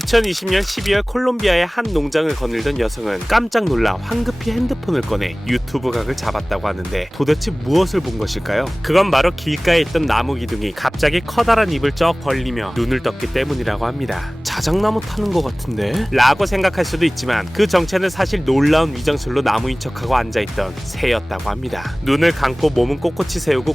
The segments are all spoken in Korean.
2020년 12월 콜롬비아의 한 농장을 거닐던 여성은 깜짝 놀라 황급히 핸드폰을 꺼내 유튜브 각을 잡았다고 하는데 도대체 무엇을 본 것일까요? 그건 바로 길가에 있던 나무 기둥이 갑자기 커다란 입을 쩍 벌리며 눈을 떴기 때문이라고 합니다. 자작나무 타는 것 같은데? 라고 생각할 수도 있지만 그 정체는 사실 놀라운 위장술로 나무인 척하고 앉아있던 새였다고 합니다. 눈을 감고 몸은 꼿꼿이 세우고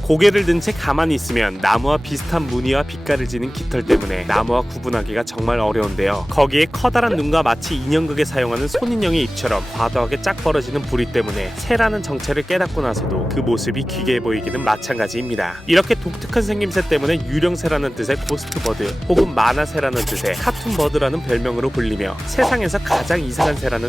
고개를 든 채 가만히 있으면 나무와 비슷한 무늬와 빛깔을 지닌 깃털 때문에 나무와 구분하기가 정말 어려운데요. 거기에 커다란 눈과 마치 인형극에 사용하는 손인형의 입처럼 과도하게 짝 벌어지는 부리 때문에 새라는 정체를 깨닫고 나서도 그 모습이 기괴해 보이기는 마찬가지입니다. 이렇게 독특한 생김새 때문에 유령새라는 뜻의 고스트버드 혹은 만화새라는 뜻의 카툰버드라는 별명으로 불리며 세상에서 가장 이상한 새라는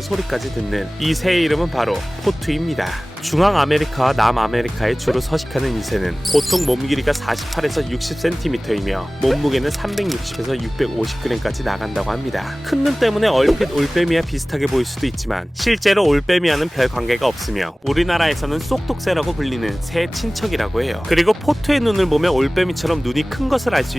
소리까지 듣는 이 새의 이름은 바로 포투입니다. 중앙 아메리카와 남아메리카에 주로 서식하는 이 새는 보통 몸 길이가 48에서 60cm이며 몸무게는 360에서 650g까지 나간다고 합니다. 큰 눈 때문에 얼핏 올빼미와 비슷하게 보일 수도 있지만 실제로 올빼미와는 별 관계가 없으며 우리나라에서는 쏙독새라고 불리는 새의 친척이라고 해요. 그리고 포트의 눈을 보면 올빼미처럼 눈이 큰 것을 알 수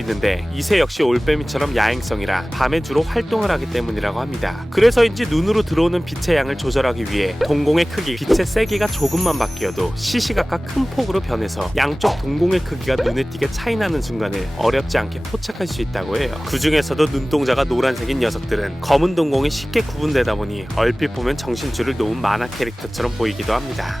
있는데 이새 역시 올빼미처럼 야행성이라 밤에 주로 활동을 하기 때문이라고 합니다. 그래서인지 눈으로 들어오는 빛의 양을 조절하기 위해 동공의 크기, 빛의 세기가 조금만 바뀌어도 시시각각 큰 폭으로 변해서 양쪽 동공의 크기가 눈에 띄게 차이나는 순간을 어렵지 않게 포착할 수 있다고 해요. 그 중에서도 눈동자가 노란색인 녀석들은 검은 동공이 쉽게 구분되다 보니 얼핏 보면 정신줄을 놓은 만화 캐릭터처럼 보이기도 합니다.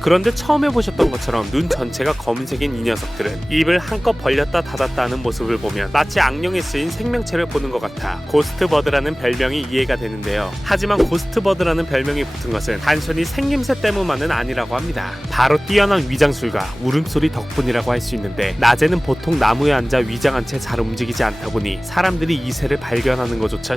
그런데 처음에 보셨던 것처럼 눈 전체가 검은색인 이 녀석들은 입을 한껏 벌렸다 닫았다 하는 모습을 보면 마치 악령에 쓰인 생명체를 보는 것 같아 고스트버드라는 별명이 이해가 되는데요. 하지만 고스트버드라는 별명이 붙은 것은 단순히 생김새 때문만은 아니라고 합니다. 바로 뛰어난 위장술과 울음소리 덕분이라고 할 수 있는데 낮에는 보통 나무에 앉아 위장한 채 잘 움직이지 않다 보니 사람들이 이 새를 발견하는 것조차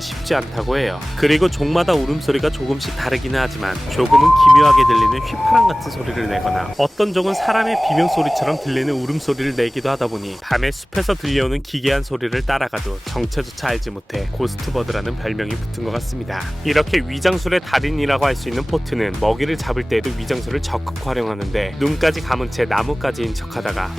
쉽지 않다고 해요. 그리고 종마다 울음소리가 조금씩 다르기는 하지만 조금은 기묘하게 들리는 휘파람 같은 소리를 내거나 어떤 종은 사람의 비명소리처럼 들리는 울음소리를 내기도 하다 보니 밤에 숲에서 들려오는 기괴한 소리를 따라가도 정체조차 알지 못해 고스트버드라는 별명이 붙은 것 같습니다. 이렇게 위장술의 달인이라고 할 수 있는 포트는 먹이를 잡을 때에도 위장술을 적극 활용하는데 눈까지 감은 채 나무까지인 척하다가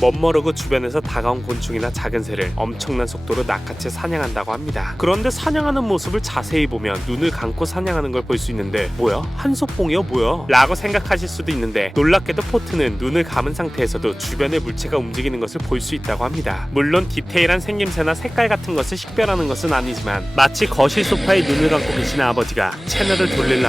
멋모르고 주변에서 다가온 곤충이나 작은 새를 엄청난 속도로 낚아채 사냥한다고 합니다. 그런데 사냥하는 모습을 자세히 보면 눈을 감고 사냥하는 걸 볼 수 있는데 뭐야? 한속봉이야 뭐야? 라고 생각하실 수도 있는데 놀랍게도 포트는 눈을 감은 상태에서도 주변의 물체가 움직이는 것을 볼 수 있다고 합니다. 물론 디테일한 생김새나 색깔 같은 것을 식별하는 것은 아니지만 마치 거실 소파에 눈을 감고 계시는 아버지가 채널을 돌리려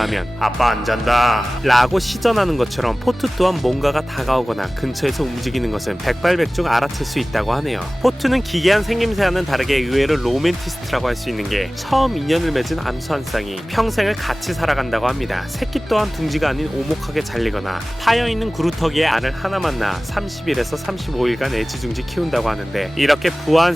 하면 아빠 안 잔다 라고 시전하는 것처럼 포트 또한 뭔가가 다가오거나 근처에서 움직이는 것은 백발백중 알아챌 수 있다고 하네요. 포트는 기괴한 생김새와는 다르게 의외로 로맨티스트라고 할 수 있는 게 처음 인연을 맺은 암수 한 쌍이 평생을 같이 살아간다고 합니다. 새끼 또한 둥지가 아닌 오목하게 잘리거나 파여있는 구루터기에 알을 하나만 낳아 30일에서 35일간 애지중지 키운다고 하는데 이렇게 부화한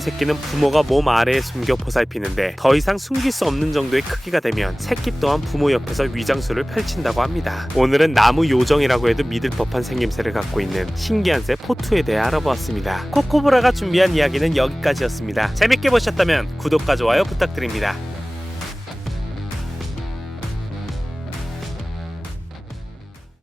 새끼는 부모가 몸 아래에 숨겨 보살피는데 더 이상 숨길 수 없는 정도의 크기가 되면 새끼 또한 부모 옆에서 위장술을 펼친다고 합니다. 오늘은 나무 요정이라고 해도 믿을 법한 생김새를 갖고 있는 신기한 새 포투에 대해 알아보았습니다. 코코브라가 준비한 이야기는 여기까지였습니다. 재밌게 보셨다면 구독과 좋아요 부탁드립니다.